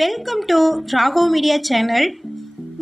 Welcome to Rago media channel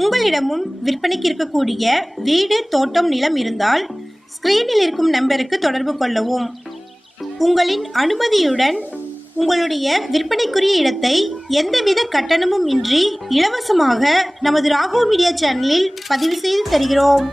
உங்களிடமும் விற்பனைக்கு இருக்கக்கூடிய வீடு தோட்டம் நிலம் இருந்தால் ஸ்க்ரீனில் இருக்கும் நம்பருக்கு தொடர்பு கொள்ளவும். உங்களின் அனுமதியுடன் உங்களுடைய விற்பனைக்குரிய இடத்தை எந்தவித கட்டணமும் இன்றி இலவசமாக நமது ராகோ மீடியா சேனலில் பதிவு செய்து தருகிறோம்.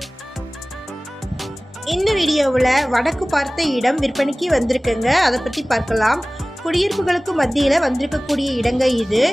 இந்த வீடியோவில் வடக்கு பார்த்த இடம் விற்பனைக்கு வந்திருக்குங்க. அதை பற்றி பார்க்கலாம். குடியிருப்புகளுக்கு மத்தியில் வந்திருக்கக்கூடிய இடங்க இது.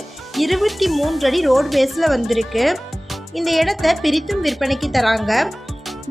இருபத்தி மூன்று அடி ரோடு பேஸில் வந்திருக்கு. இந்த இடத்த பிரித்தும் விற்பனைக்கு தராங்க.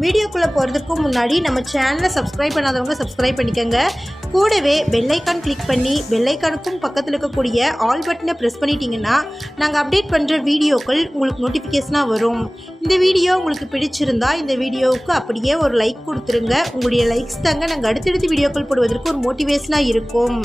வீடியோக்குள்ளே போகிறதுக்கு முன்னாடி நம்ம சேனலை சப்ஸ்கிரைப் பண்ணாதவங்க சப்ஸ்கிரைப் பண்ணிக்கோங்க. கூடவே பெல்லைக்கான் கிளிக் பண்ணி பெல்லைக்கானுக்கும் பக்கத்தில் இருக்கக்கூடிய ஆல் பட்டனை ப்ரெஸ் பண்ணிட்டீங்கன்னா நாங்கள் அப்டேட் பண்ணுற வீடியோக்கள் உங்களுக்கு நோட்டிஃபிகேஷனாக வரும். இந்த வீடியோ உங்களுக்கு பிடிச்சிருந்தா இந்த வீடியோவுக்கு அப்படியே ஒரு லைக் கொடுத்துருங்க. உங்களுடைய லைக்ஸ் தாங்க நாங்கள் அடுத்தடுத்து வீடியோக்கள் போடுவதற்கு ஒரு மோட்டிவேஷனாக இருக்கும்.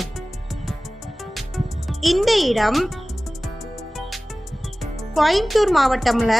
இந்த இடம் கோயம்புத்தூர் மாவட்டம்ல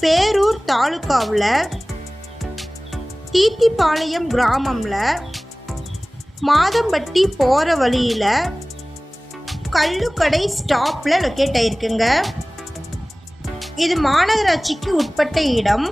பேரூர் தாலுகாவில் தீத்திப்பாளையம் கிராமம்ல மாதம்பட்டி போகிற வழியில் கல்லுக்கடை ஸ்டாப்பில் லொக்கேட் ஆயிருக்குங்க. இது மாநகராட்சிக்கு உட்பட்ட இடம்.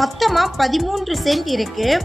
மொத்தமாக பதிமூன்று சென்ட் இருக்குது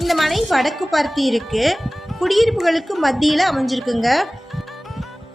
இந்த மனை வடக்கு பார்த்து இருக்குது குடியிருப்புகளுக்கு மத்தியில் அமைஞ்சிருக்குங்க.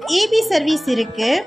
ஏபி சர்வீஸ் இருக்கு.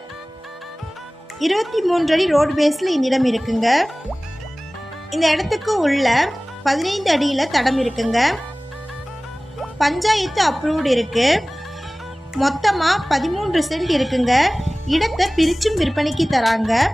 இருபத்தி மூன்று அடி ரோடு பேஸில் இந்த இடம் இருக்குங்க. இந்த இடத்துக்கு உள்ள பதினைந்து அடியில் தடம் இருக்குங்க. பஞ்சாயத்து அப்ரூவ்டு இருக்கு. மொத்தமாக பதிமூன்று சென்ட் இருக்குங்க. இடத்தை பிரிச்சும் விற்பனைக்கு தராங்க.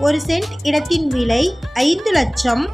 ஒரு சென்ட் இடத்தின் விலை ஐந்து லட்சம்.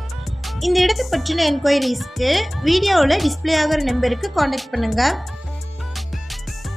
இந்த இடத்தை பற்றின என்கொயரிஸ்க்கு வீடியோவில் டிஸ்ப்ளே ஆகிற நம்பருக்கு காண்டாக்ட் பண்ணுங்கள்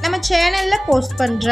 நம்ம சேனலில் போஸ்ட் பண்ணுற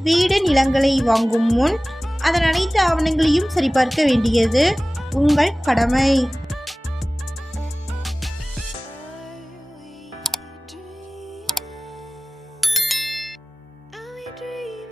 வீடு நிலங்களை வாங்கும் முன் அதன் அனைத்து ஆவணங்களையும் சரிபார்க்க வேண்டியது உங்கள் கடமை dream?